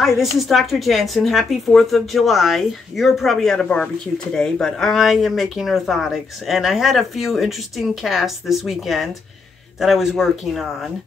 Hi, this is Dr. Janson. Happy 4th of July. You're probably at a barbecue today, but I am making orthotics. And I had a few interesting casts this weekend that I was working on.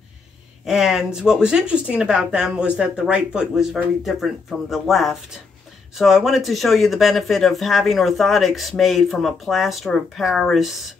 And what was interesting about them was that the right foot was very different from the left. So I wanted to show you the benefit of having orthotics made from a plaster of Paris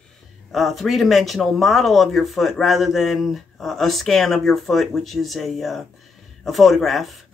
uh, three-dimensional model of your foot rather than uh, a scan of your foot, which is a, uh, a photograph.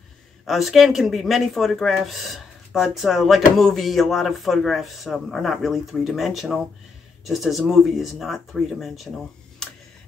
A scan can be many photographs, but uh, like a movie, a lot of photographs um, are not really three-dimensional, just as a movie is not three-dimensional.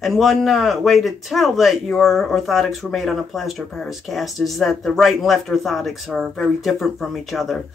And one uh, way to tell that your orthotics were made on a plaster Paris cast is that the right and left orthotics are very different from each other.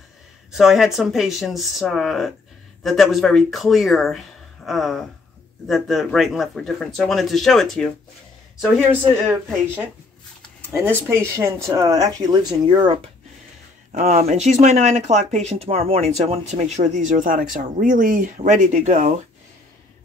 So I had some patients uh, that that was very clear uh, that the right and left were different. So I wanted to show it to you. So here's a, a patient. And this patient uh, actually lives in Europe. Um, and she's my 9 o'clock patient tomorrow morning. So I wanted to make sure these orthotics are really ready to go.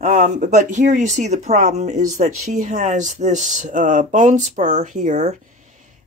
Um, but here you see the problem is that she has this uh, bone spur here.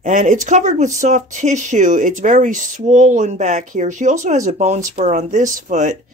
And it's covered with soft tissue. It's very swollen back here. She also has a bone spur on this foot.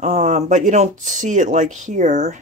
Um, but you don't see it like here.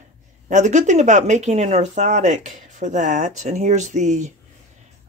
Now the good thing about making an orthotic for that, and here's the,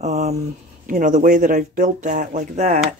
um, you know, the way that I've built that like that.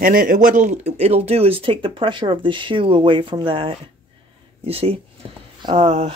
And it, what it'll, it'll do is take the pressure of the shoe away from that. You see? Uh,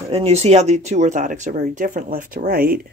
and you see how the two orthotics are very different left to right.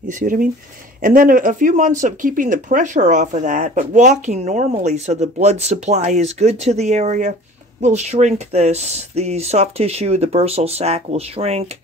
You see what I mean? And then a, a, few months of keeping the pressure off of that, but walking normally so the blood supply is good to the area will shrink this. The soft tissue, the bursal sac will shrink.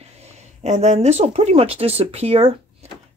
And then this will pretty much disappear,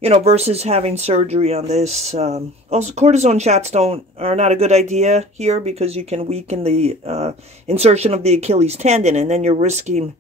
you know, versus having surgery on this. Um, also, cortisone shots don't are not a good idea here because you can weaken the uh, insertion of the Achilles tendon, and then you're risking,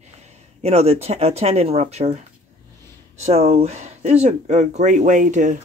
you know, the tendon rupture. So this is a, a great way to,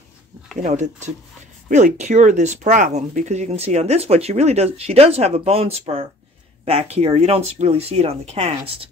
you know, to, to really cure this problem because you can see on this foot she really does she does have a bone spur back here. You don't really see it on the cast.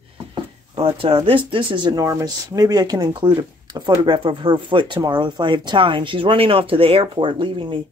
But uh, this this is enormous. Maybe I can include a, a, photograph of her foot tomorrow if I have time. She's running off to the airport, leaving me.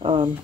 Um,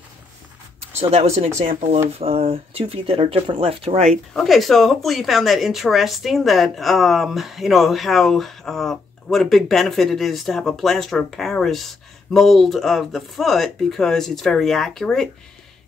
so that was an example of uh, two feet that are different left to right. Okay, so hopefully you found that interesting, that, um, you know, how, uh, what a big benefit it is to have a plaster of Paris mold of the foot because it's very accurate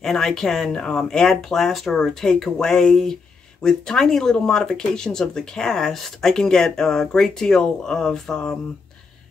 and I can um, add plaster or take away with tiny little modifications of the cast, I can get a great deal of, um,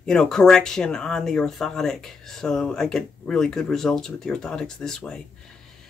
you know, correction on the orthotic. So I get really good results with the orthotics this way.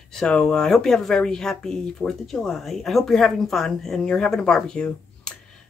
So uh, I hope you have a very happy 4th of July. I hope you're having fun and you're having a barbecue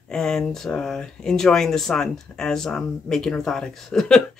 and uh, enjoying the sun as I'm making orthotics.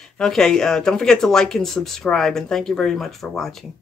okay, uh, don't forget to like and subscribe and thank you very much for watching.